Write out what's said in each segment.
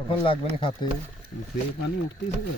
তখন লাগবে না খাতে। সেই পানি উঠতেছে তো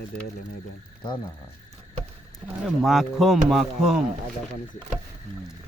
এই দে এলেন দেন তা না হয়। আরে মাখন মাখন। আদা পানি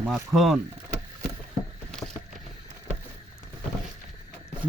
মাখন।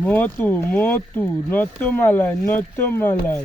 মতু মতু নতমালাই নতমালাই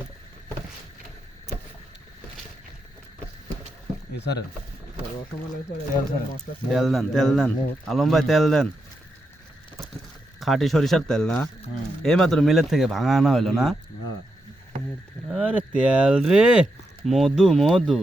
স্যার তেল দেন তেল দেন। আলম ভাই তেল দেন। খাঁটি সরিষার তেল না? এই মাত্র মিলের থেকে ভাঙা আনা হইল না? আরে তেল রে মধু মধু।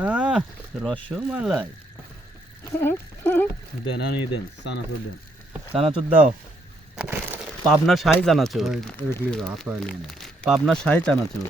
আহ রসমালাই। দেন আনি দেন চানাচুর দেন। চানাচুর দাও। পাবনার শাহি চানাচুর। পাবনার শাহি চানাচুর।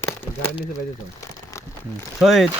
শহীদ।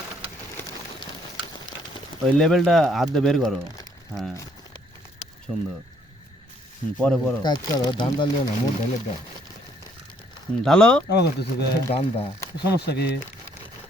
ওই লেভেলটা হাত দিয়ে বের করো। হ্যাঁ সুন্দর। পরে পরে কাজ করো ধান না মুখ ঢেলে দাও। ঢালো। ধান দা সমস্যা কি?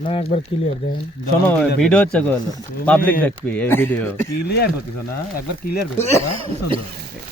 না একবার ক্লিয়ার দেন। শোনো ভিডিও হচ্ছে গোল পাবলিক দেখবি এই ভিডিও ক্লিয়ার করতেছো না? একবার ক্লিয়ার করতেছো না?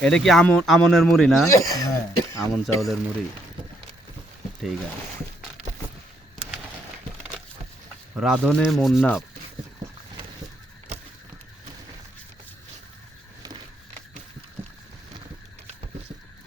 এটা কি আমন আমনের মুড়ি না? হ্যাঁ। আমন চাউলের মুড়ি। ঠিক আছে। রাধনে মন্নাপ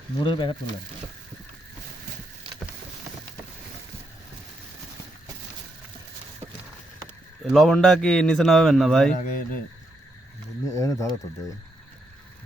মুড়ের প্যাকেট করলাম। লবণটা কি নিচে নামাবেন না ভাই? এনে- এনে ধরো তো দে।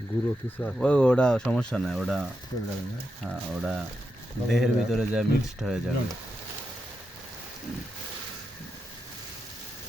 গুঁড়ো কিছু ওই ওটা সমস্যা নাই ওটা না। হ্যাঁ ওটা দেহের ভিতরে যা মিক্সড হয়ে যাবে।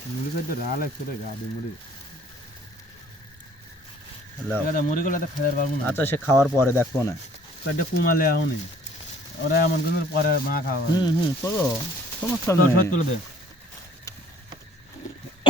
মুড়ি রা লাগছে রে আচ্ছা সে খাওয়ার পরে দেখব না। চারটে কুমালে ওরা এমন কিন্তু পরে মা খাওয়া হুম হুম করো সমস্যা নেই। তুলে দে।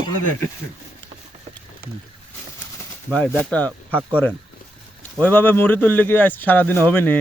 তুলে দে। ভাই ব্যাগটা ফাঁক করেন। ওইভাবে মুড়ি তুললে কি আজ সারাদিন হবে নি?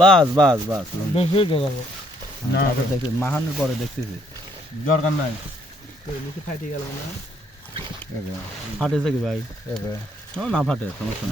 বাস বাস বাস। মাহানের পরে দেখতেছি। দরকার নাই। গেল না ফাটেছে কি ভাই? না ফাটে সমস্যা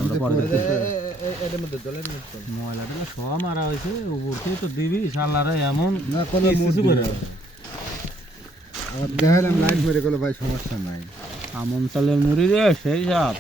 ময়লাটা সব মারা হয়েছে উপর থেকে তো দিবি সালারে এমন না কোনো মুখ করে দেখালাম লাইট মেরে গেলো ভাই সমস্যা নাই। আমন চালের মুড়ি রে সেই সাপ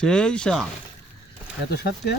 সেই সাপ এত সাথে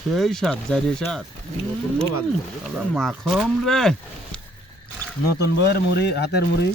সেই সাপ জারি সাপ মাখম রে। নতুন বইয়ের মুড়ি হাতের মুড়ি।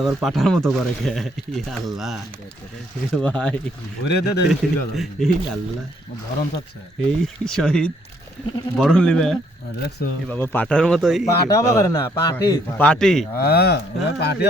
আবার পাঠার মতো করে আল্লাহ। ভাই। দে এই আল্লাহ। ভরণ চাচ্ছে এই শহীদ। বরণ লিবে। দেখছ বাবা পাটার মতোই পাটা বাবার না পাটি। পাটি। হ্যাঁ পাটি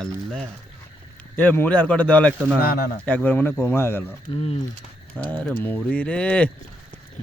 আল্লাহ। এ মুড়ি আর কটা দেওয়া লাগতো না? না, না। একবার মনে কমা গেল। হুম। আরে মুড়ি রে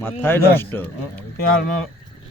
মাথায় নষ্ট।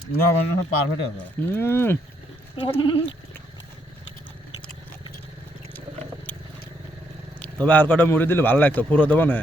মানে পারফেক্ট হুম। তবে আর কটা মুড়ি দিলে ভালো লাগতো? পুরো দেবো না?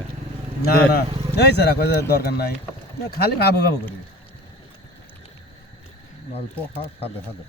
না না। এই স্যার দরকার নাই। খালি খাব খাব করি। অল্প খা খাবে খাবে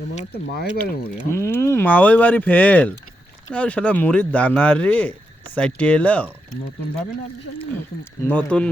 হুম মাই বাড়ি মাওই বাড়ি ফেল। আর মুড়ির দানা রে সাইটে এলাও। নতুন ভাবে না নতুন নতুন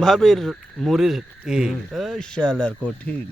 মুড়ির ই এই শালার কঠিন।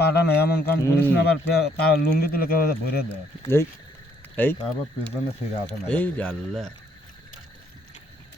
পাটা নাই এমন কাম করিস না আবার লুঙ্গি তুলে কেউ ভরে দেয় এই এই। তারপর পিছনে ফিরে আসে না। এই আল্লাহ।